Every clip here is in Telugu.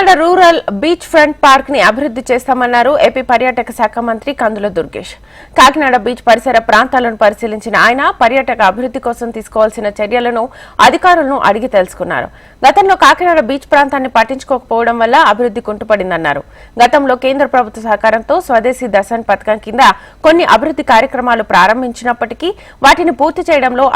కాకినాడ రూరల్ బీచ్ ఫ్రంట్ పార్క్ని అభివృద్ధి చేస్తామన్నారు ఏపీ పర్యాటక శాఖ మంత్రి కందుల దుర్గేష్. కాకినాడ బీచ్ పరిసర ప్రాంతాలను పరిశీలించిన ఆయన పర్యాటక అభివృద్ధి కోసం తీసుకోవాల్సిన చర్యలను అధికారులను అడిగి తెలుసుకున్నారు. గతంలో కాకినాడ బీచ్ ప్రాంతాన్ని పట్టించుకోకపోవడం వల్ల అభివృద్ధి కుంటుపడిందన్నారు. గతంలో కేంద్ర ప్రభుత్వ సహకారంతో స్వదేశీ దర్శన్ పథకం కింద కొన్ని అభివృద్ధి కార్యక్రమాలు ప్రారంభించినప్పటికీ వాటిని పూర్తి చేయడంలో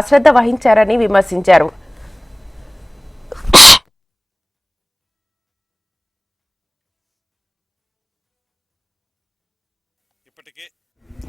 అశ్రద్ధ వహించారని విమర్శించారు.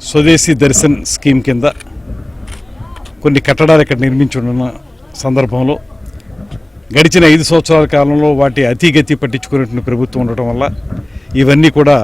స్వదేశీ దర్శన్ స్కీమ్ కింద కొన్ని కట్టడాలు ఇక్కడ నిర్మించున్న సందర్భంలో గడిచిన ఐదు సంవత్సరాల కాలంలో వాటి అతిగతి పట్టించుకునేటువంటి ప్రభుత్వం ఉండటం వల్ల ఇవన్నీ కూడా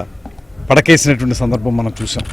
పడకేసినటువంటి సందర్భం మనం చూసాం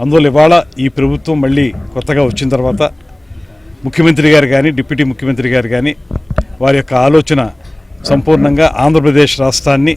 అందువల్ల ఇవాళ ఈ ప్రభుత్వం మళ్ళీ కొత్తగా వచ్చిన తర్వాత ముఖ్యమంత్రి గారు కానీ డిప్యూటీ ముఖ్యమంత్రి గారు కానీ వారి యొక్క ఆలోచన సంపూర్ణంగా ఆంధ్రప్రదేశ్ రాష్ట్రాన్ని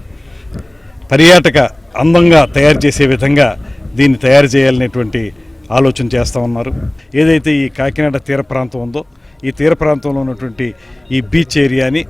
పర్యాటక అందంగా తయారు చేసే విధంగా దీన్ని తయారు చేయాలనేటువంటి ఆలోచన చేస్తూ ఉన్నారు. ఏదైతే ఈ కాకినాడ తీర ప్రాంతం ఉందో ఈ తీర ప్రాంతంలో ఉన్నటువంటి ఈ బీచ్ ఏరియాని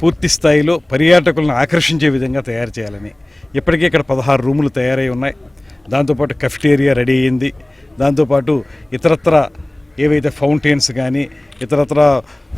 పూర్తి స్థాయిలో పర్యాటకులను ఆకర్షించే విధంగా తయారు చేయాలని. ఇప్పటికే ఇక్కడ పదహారు రూములు తయారై ఉన్నాయి. దాంతోపాటు కఫిటేరియా రెడీ అయింది దాంతోపాటు ఇతరత్ర ఏవైతే ఫౌంటైన్స్ కానీ ఇతరత్ర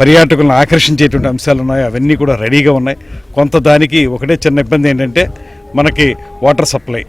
పర్యాటకులను ఆకర్షించేటువంటి అంశాలు ఉన్నాయో అవన్నీ కూడా రెడీగా ఉన్నాయి. కొంత దానికి ఒకటే చిన్న ఇబ్బంది ఏంటంటే మనకి వాటర్ సప్లై.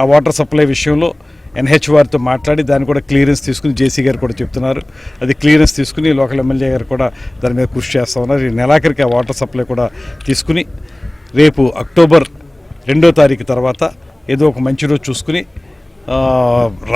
ఆ వాటర్ సప్లై విషయంలో ఎన్హెచ్ వారితో మాట్లాడి దాన్ని కూడా క్లియరెన్స్ తీసుకుని జేసీ గారు కూడా చెప్తున్నారు. అది క్లియరెన్స్ తీసుకుని లోకల్ ఎమ్మెల్యే గారు కూడా దాని మీద కృషి చేస్తూ ఉన్నారు. ఈ నెలాఖరికి ఆ వాటర్ సప్లై కూడా తీసుకుని రేపు అక్టోబర్ రెండో తారీఖు తర్వాత ఏదో ఒక మంచి రోజు చూసుకుని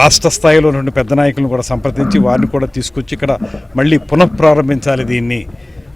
రాష్ట్ర స్థాయిలో ఉన్న పెద్ద నాయకులను కూడా సంప్రదించి వారిని కూడా తీసుకొచ్చి ఇక్కడ మళ్ళీ పునఃప్రారంభించాలి దీన్ని.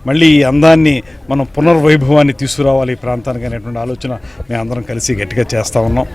మళ్ళీ ఈ అందాన్ని మనం పునర్వైభవాన్ని తీసుకురావాలి ఈ ప్రాంతానికి అనేటువంటి ఆలోచన మేము అందరం కలిసి గట్టిగా చేస్తూ ఉన్నాం.